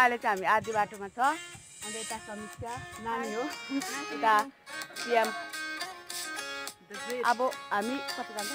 अहिले चाहिँ हामी आधी बाटोमा छ अन्त यता समीक्षा नानी हो यता पिएम अब हामी जान्छ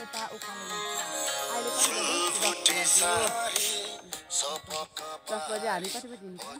यता उकालो जान्छ। अहिले कति बजे? दस बजे। दस बजे हामी कति बजी हिँड्छौँ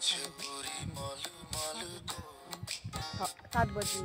सात बजी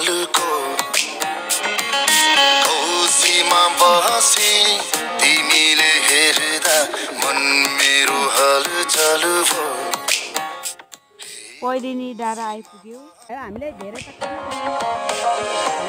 हिँडेको बसी तिमीले हेर्दा मन मेरो हलचल भयो। पहिरिनी डाँडा आइपुग्यो। हामीले धेरै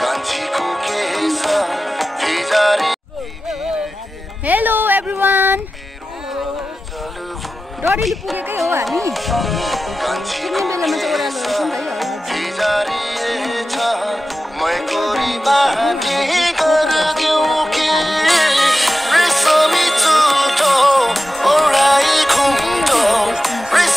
कान्छीको केस फिजारी हेलो एभ्रिवान चल डडेली पुगेकै हो हामी। कुनै बेलामा चाहिँ ओह्रालो रहेछ नि त है।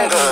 nigga.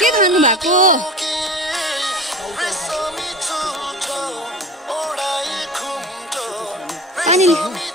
के खानु भएको पानी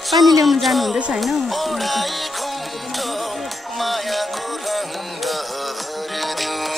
पानी ल्याउनु जानुहुँदैछ होइन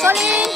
सलिन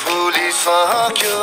फुलिसक्यो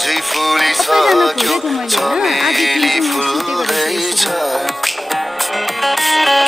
झै फुलिसक्यो चमेली फुल्दैछ।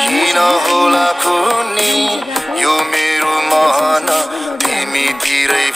किन होला कुनी यो मेरो मन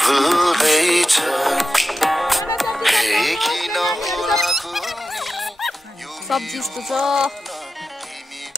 फुल्दैछ। होला कुनी यो सब्जी यस्तो छ।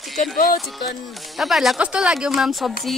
चिकनको चिकन। तपाईँहरूलाई कस्तो लाग्यो माम सब्जी?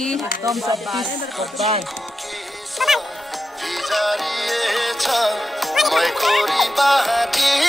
छ मैको बाँकी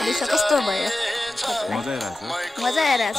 रहेछ कस्तो भयो। मजा आइरहेको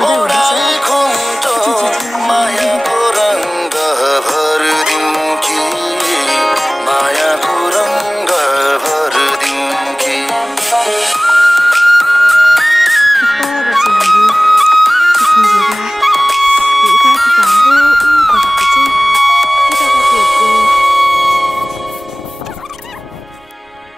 मजा